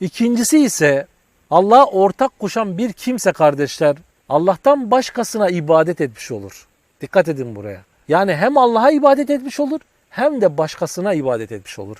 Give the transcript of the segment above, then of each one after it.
İkincisi ise Allah'a ortak koşan bir kimse kardeşler Allah'tan başkasına ibadet etmiş olur. Dikkat edin buraya. Yani hem Allah'a ibadet etmiş olur hem de başkasına ibadet etmiş olur.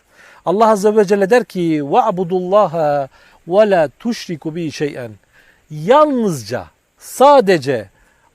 Allah Azze ve Celle der ki وَعْبُدُ اللّٰهَ وَلَا تُشْرِكُ بِهِ شَيْئًا Yalnızca, sadece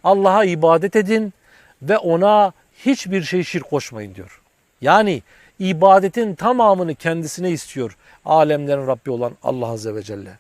Allah'a ibadet edin ve ona hiçbir şey şirk koşmayın diyor. Yani ibadetin tamamını kendisine istiyor alemlerin Rabbi olan Allah Azze ve Celle.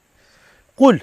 Kul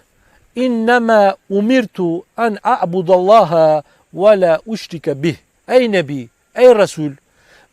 innema umirtu en a'budallaha ve la uşrike bih. Ey Nebi, ey Resul,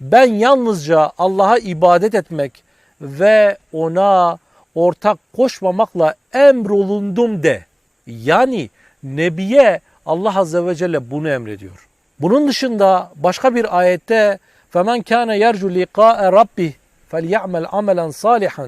ben yalnızca Allah'a ibadet etmek ve ona ortak koşmamakla emrolundum de. Yani Nebiye Allah Azze ve Celle bunu emrediyor. Bunun dışında başka bir ayette فَمَنْ كَانَ يَرْجُ لِقَاءَ رَبِّهِ فَلْيَعْمَلْ عَمَلًا صَالِحًا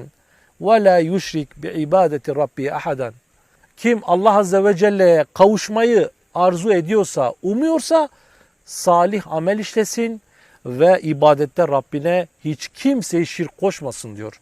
وَلَا يُشْرِكْ بِعِبَادَةِ رَبِّهِ أَحَدًا Kim Allah Azze ve Celle'ye kavuşmayı arzu ediyorsa, umuyorsa salih amel işlesin ve ibadette Rabbine hiç kimseyi şirk koşmasın diyor.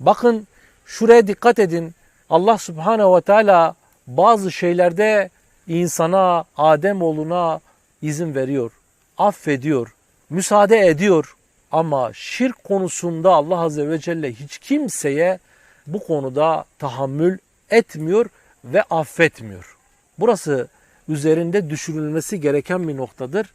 Bakın şuraya dikkat edin. Allah Subhanahu ve Teala bazı şeylerde insana, Ademoğluna izin veriyor, affediyor, müsaade ediyor. Ama şirk konusunda Allah Azze ve Celle hiç kimseye bu konuda tahammül etmiyor ve affetmiyor. Burası üzerinde düşünülmesi gereken bir noktadır.